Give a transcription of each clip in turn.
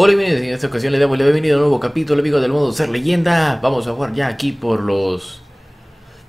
Hola bienvenidos, en esta ocasión le damos la bienvenida a un nuevo capítulo amigos del modo ser leyenda. Vamos a jugar ya aquí por los...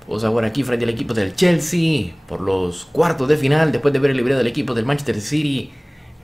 Vamos a jugar aquí frente al equipo del Chelsea Por los cuartos de final Después de ver el librado del equipo del Manchester City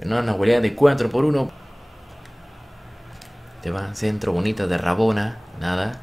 En una goleada de 4 por 1 Te va, centro bonita de Rabona Nada.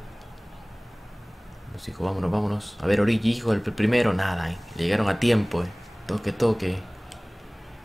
Los hijos, vámonos, vámonos. A ver Origi, hijo, el primero, nada eh. Llegaron a tiempo eh. Toque, toque.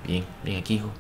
Bien, bien aquí hijo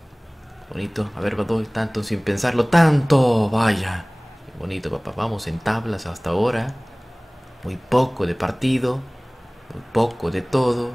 Bonito, a ver, doy tanto sin pensarlo, tanto, vaya. bonito, papá. Vamos en tablas hasta ahora. Muy poco de partido, muy poco de todo.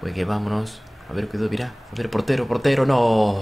Pues que vámonos. A ver, cuidado, mira. A ver, portero, portero, no.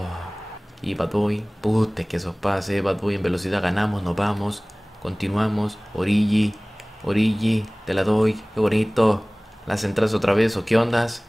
Y Badoy, puta, que eso pase. Badoy en velocidad ganamos, nos vamos. Continuamos. Origi, Origi, te la doy. Qué bonito. Las entras otra vez, ¿o qué ondas?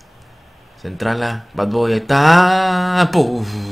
Centrala, Bad Boy, está.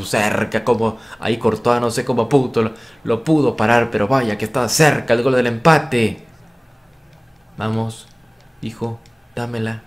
cerca, como. Ahí cortó, no sé cómo puto lo, pudo parar, pero vaya que estaba cerca el gol del empate. Vamos, hijo, dámela.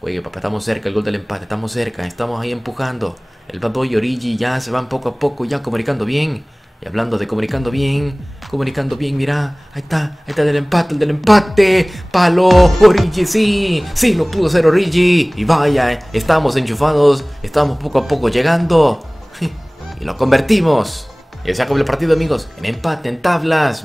Oye, papá, estamos cerca el gol del empate, estamos cerca, estamos ahí empujando. El Bad Boy y Origi ya se van poco a poco, ya comunicando bien. Y hablando de comunicando bien, comunicando bien, mira, ahí está, ahí está el del empate, el del empate, palo, Origi, sí, sí, lo pudo hacer Origi, y vaya, estamos enchufados, estamos poco a poco llegando, y lo convertimos. Y se acabó el partido, amigos, en empate, en tablas,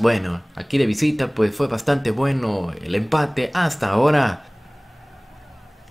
bueno, aquí de visita, pues fue bastante bueno el empate hasta ahora.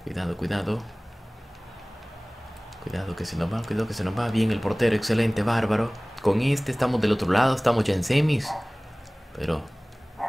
Cuidado, cuidado. Cuidado que se nos va, cuidado que se nos va bien el portero, excelente, bárbaro. Con este estamos del otro lado, estamos ya en semis. Pero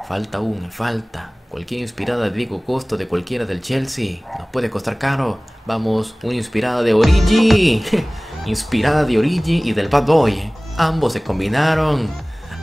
falta aún, falta. Cualquier inspirada de Diego Costa, de cualquiera del Chelsea, nos puede costar caro. Vamos, una inspirada de Origi. inspirada de Origi y del Bad Boy. Ambos se combinaron.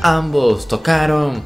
Ambos tocaron.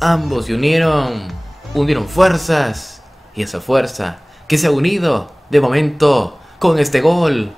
Ambos se unieron. Unieron fuerzas. Y esa fuerza que se ha unido, de momento, con este gol,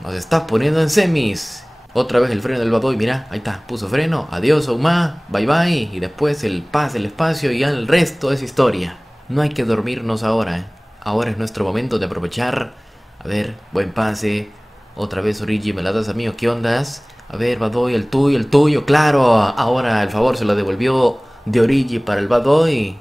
nos está poniendo en semis. Otra vez el freno del Badoy, mira, ahí está, puso freno, adiós Ouma, bye bye, y después el paz, el espacio y ya el resto es historia. No hay que dormirnos ahora, ¿eh? ahora es nuestro momento de aprovechar. A ver, buen pase, otra vez Origi, me la das a mí, ¿qué ondas? A ver, Badoy, el tuyo, el tuyo, claro, ahora el favor se lo devolvió de Origi para el Badoy.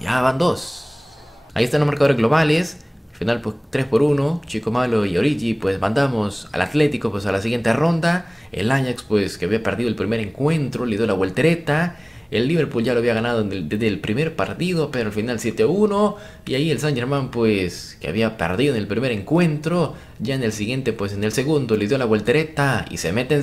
Ya van dos. Ahí están los marcadores globales final pues 3 por 1, Chico Malo y Origi pues mandamos al Atlético pues a la siguiente ronda, el Ajax pues que había perdido el primer encuentro, le dio la voltereta, el Liverpool ya lo había ganado desde el primer partido, pero al final 7-1. Y ahí el Saint Germain, pues, que había perdido en el primer encuentro. Ya en el siguiente, pues en el segundo, le dio la voltereta y se mete en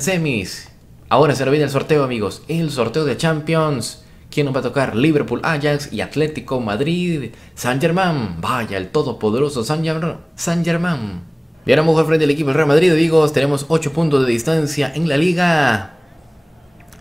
semis. Ahora se viene el sorteo, amigos. El sorteo de Champions. ¿Quién nos va a tocar? Liverpool, Ajax y Atlético Madrid. San Germán. Vaya, el todopoderoso San, San Germán. Bien, mujer frente al equipo del Real Madrid, amigos. Tenemos 8 puntos de distancia en la liga.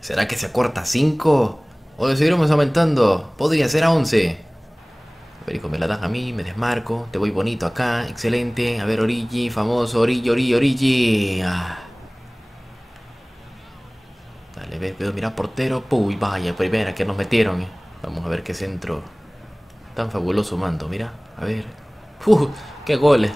¿Será que se acorta a 5? ¿O lo seguiremos aumentando? Podría ser a 11. Perico, me la das a mí, me desmarco. Te voy bonito acá, excelente. A ver, Origi, famoso, Origi, Origi, Origi. Ah. Dale, ve, veo, mira, portero. Uy, vaya, primera que nos metieron. Eh. Vamos a ver qué centro tan fabuloso mando. Mira, a ver. Qué goles.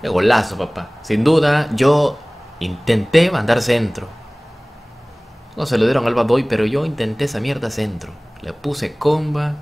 Qué golazo, papá. Sin duda, yo intenté mandar centro. No se lo dieron al Badoy, pero yo intenté esa mierda centro. Le puse comba.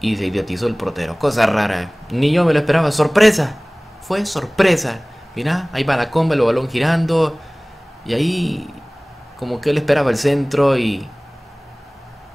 Y se idiotizó el portero. Cosa rara. Eh. Ni yo me lo esperaba. Sorpresa. Fue sorpresa. Mira, ahí va la comba, el balón girando. Y ahí como que él esperaba el centro y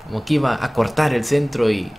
como que iba a cortar el centro y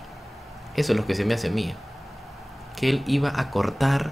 eso es lo que se me hace mía. Que él iba a cortar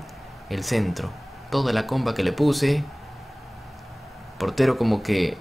el centro. Toda la comba que le puse. Portero como que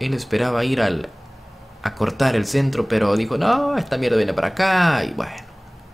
él esperaba ir al a cortar el centro, pero dijo, "No, esta mierda viene para acá" y bueno,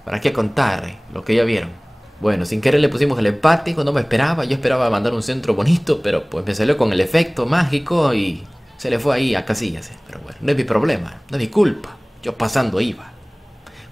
¿para qué contar lo que ya vieron? Bueno, sin querer le pusimos el empate cuando me esperaba. Yo esperaba mandar un centro bonito, pero pues me salió con el efecto mágico y se le fue ahí a casillas. Eh. Pero bueno, no es mi problema, no es mi culpa. Yo pasando iba.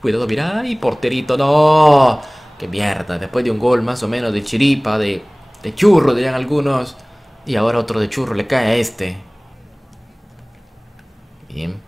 Cuidado, mira, y porterito, no. Qué mierda, después de un gol más o menos de chiripa, de, de churro, dirían algunos. Y ahora otro de churro le cae a este. Bien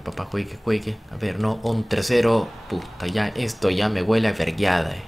papá juegue, juegue. A ver, no, un tercero. Puta, ya, esto ya me huele a vergueada. Eh.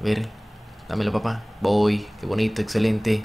A ver, Dámelo, papá. Voy. Qué bonito, excelente.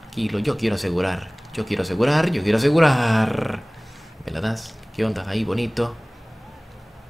Tranquilo, yo quiero asegurar. Yo quiero asegurar, yo quiero asegurar. ¿Me la das? ¿Qué onda? Ahí, bonito.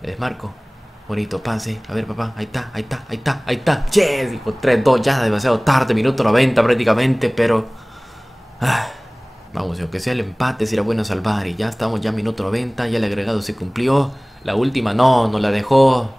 Me desmarco. Bonito pase. A ver, papá. Ahí está, ahí está, ahí está, ahí está. Yes, dijo 3-2. Ya demasiado tarde. Minuto 90 prácticamente, pero... Ah. Vamos, aunque sea el empate, será bueno salvar. Y ya estamos ya minuto 90. Ya el agregado se cumplió. La última no, no la dejó.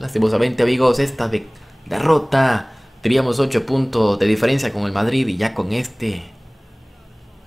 Lastimosamente, amigos, esta de derrota. Teníamos 8 puntos de diferencia con el Madrid. Y ya con este...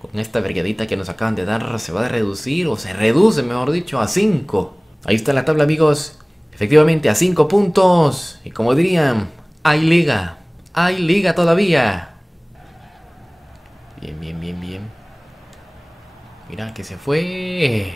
Con esta vergadita que nos acaban de dar, se va a reducir, o se reduce, mejor dicho, a 5. Ahí está la tabla, amigos. Efectivamente, a 5 puntos. Y como dirían, hay liga. Hay liga todavía. Bien, bien, bien, bien. Mira que se fue.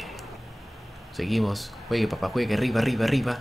Seguimos. Juegue, papá, juegue. Arriba, arriba, arriba.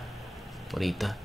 Bonita.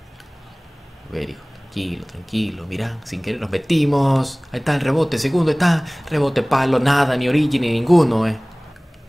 Very Tranquilo, tranquilo. Mira, sin querer nos metimos. Ahí está el rebote. Segundo está. Rebote palo. Nada, ni origin, ni ninguno, eh.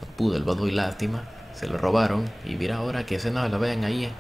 No pudo el Badoy, lástima. Se lo robaron. Y mira ahora que ese no lo vean ahí, eh.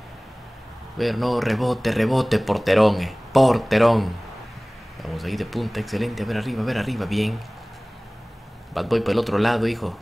Ver, no, rebote, rebote, porterón, eh. Porterón. Vamos ahí de punta, excelente. A ver arriba, a ver arriba, bien. Bad Boy por el otro lado, hijo.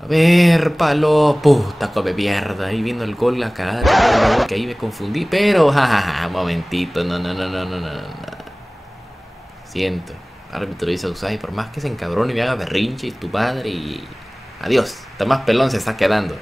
A ver, palo. Puta, come mierda. Ahí viendo el gol, la cagada. Que ahí me confundí. Pero, jajaja, momentito. No, no, no, no, no, no. Siento. Árbitro dice Usai. Por más que se encabrone y me haga berrinche y tu padre y. Adiós. Está más pelón se está quedando.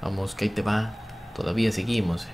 Vamos, que ahí te va. Todavía seguimos.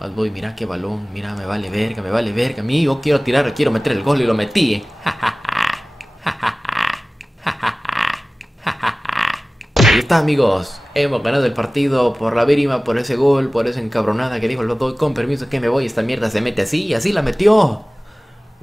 Bad Boy, mira qué balón. Mira, me vale verga, me vale verga. Amigo, quiero tirar, quiero meter el gol y lo metí. Eh. Ahí está, amigos. Hemos ganado el partido por la vérima, por ese gol, por esa encabronada que dijo el Bad Con permiso que me voy, esta mierda se mete así y así la metió.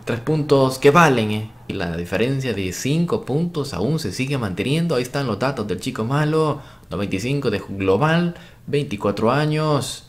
Tres puntos que valen, eh. Y la diferencia de 5 puntos aún se sigue manteniendo. Ahí están los datos del chico malo. 95 de global, 24 años.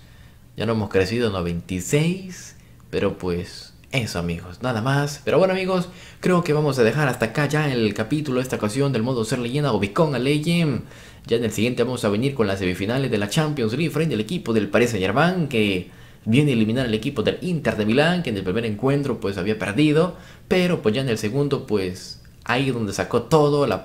Ya no hemos crecido 96. Pero pues eso amigos, nada más. Pero bueno amigos, creo que vamos a dejar hasta acá ya el capítulo, esta ocasión del modo ser leyenda o Become a Legend. Ya en el siguiente vamos a venir con las semifinales de la Champions League frente al equipo del Paris Saint Germain que viene a eliminar al equipo del Inter de Milán que en el primer encuentro pues había perdido. Pero pues ya en el segundo pues ahí donde sacó todo, la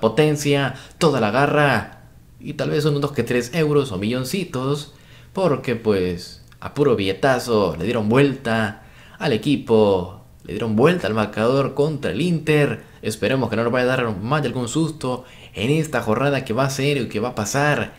potencia, toda la garra y tal vez unos 2 que 3 euros o milloncitos, porque pues a puro billetazo le dieron vuelta al equipo, le dieron vuelta al marcador contra el Inter. Esperemos que no nos vaya a dar más de algún susto en esta jornada que va a ser y que va a pasar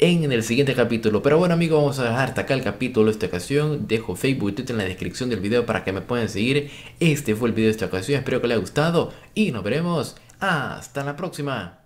en el siguiente capítulo. Pero bueno amigos, vamos a dejar hasta acá el capítulo de esta ocasión. Dejo Facebook y Twitter en la descripción del video para que me puedan seguir. Este fue el video de esta ocasión, espero que les haya gustado y nos veremos hasta la próxima.